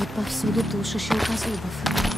Тут повсюду туши щелкозубов.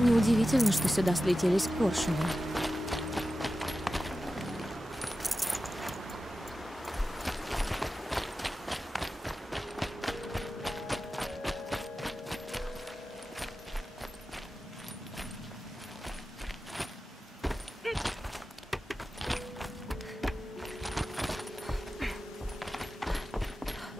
Неудивительно, что сюда слетелись коршуны.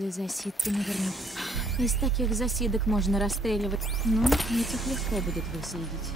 Возле засидки наверняка. Из таких засидок можно расстреливать. Ну, этих легко будет выследить.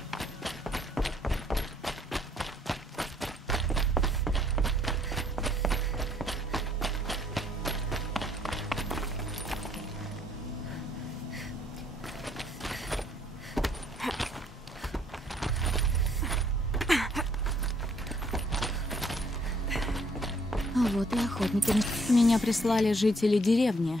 Прислали жители деревни.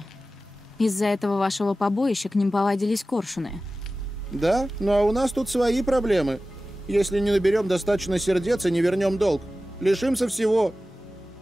Из-за этого вашего побоища к ним повадились коршуны. Да, ну а у нас тут свои проблемы. Если не наберем достаточно сердец и не вернем долг, лишимся всего.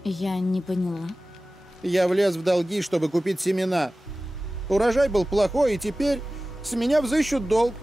Я не поняла. Я влез в долги, чтобы купить семена. Урожай был плохой, и теперь с меня взыщут долг.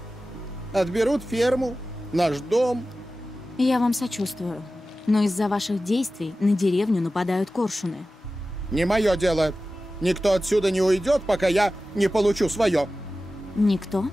Отберут ферму, наш дом. Я вам сочувствую. Но из-за ваших действий на деревню нападают коршуны. Не мое дело. Никто отсюда не уйдет, пока я не получу свое. Никто?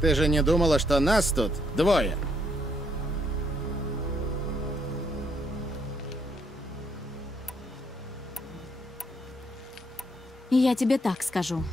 Ты же не думала, что нас тут двое? Я тебе так скажу.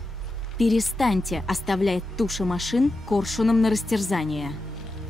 Перестаньте оставлять туши машин коршунам на растерзание.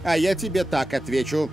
А я тебе так отвечу.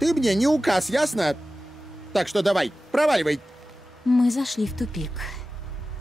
Ты мне не указ, ясно? Так что давай, проваливай. Мы зашли в тупик.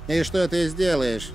И что ты сделаешь?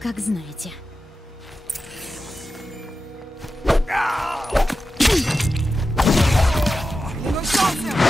Как знаете. Тебе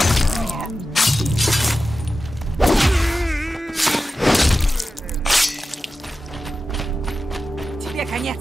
конец!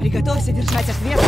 Приготовься держать ответ.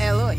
Элой,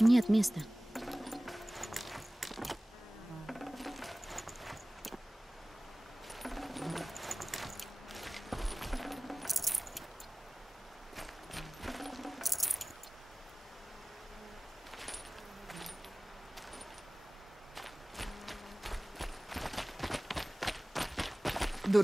Нет места.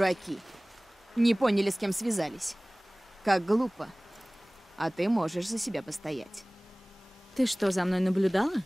Дураки. Не поняли, с кем связались. Как глупо. А ты можешь за себя постоять. Ты что, за мной наблюдала?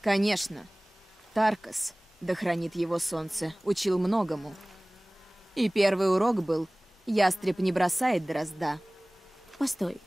Конечно. Таркас, да хранит его солнце, учил многому. И первый урок был «Ястреб не бросает дрозда». Постой.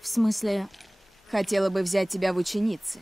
В смысле, Хотела бы взять тебя в ученицы.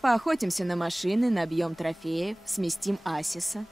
Поохотимся на машины, набьем трофеев, сместим Асиса.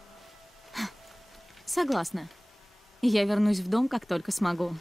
Согласна. Я вернусь в дом, как только смогу.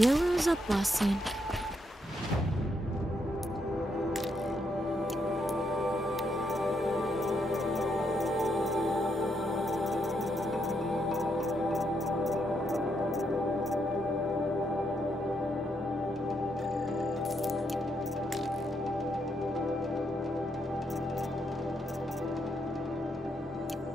Zero's a blessing.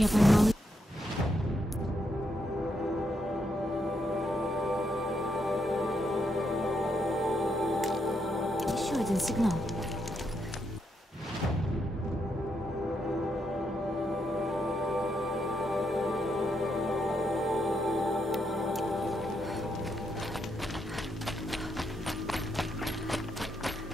Я поймала... Еще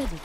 Это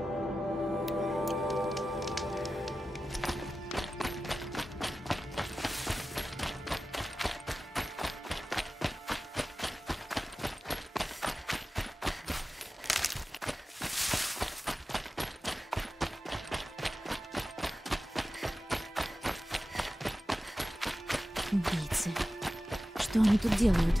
они тут делают?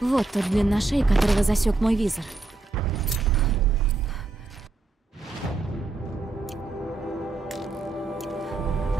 Вот тот длинношей, которого засек мой визор.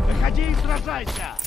Выходи и сражайся!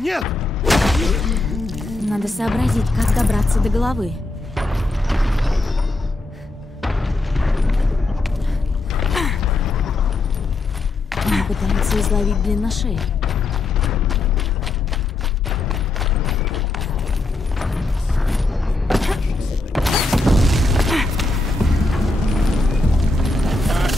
Нет! Надо сообразить, как добраться до головы. Он пытается изловить длинношея. Отсюда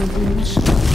запрыгнуть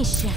Вонище!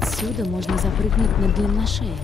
Отсюда можно запрыгнуть на длинношее.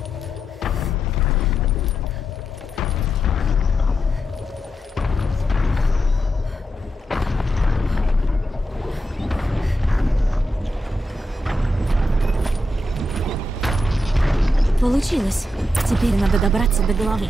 Получилось. Теперь надо добраться до головы.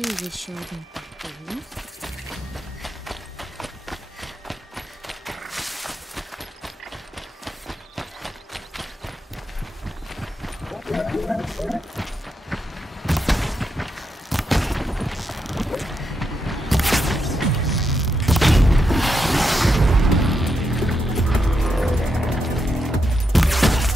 И еще один такой.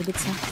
Понадобится.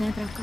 Полезная травка.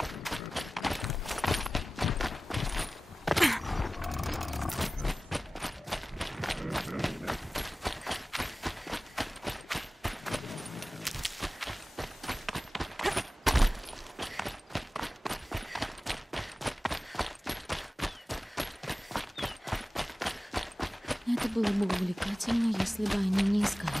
Было бы увлекательно, если бы они не искали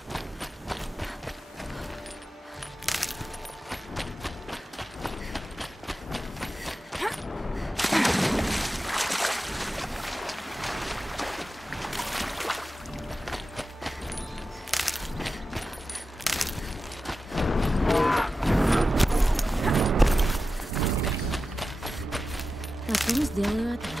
things with are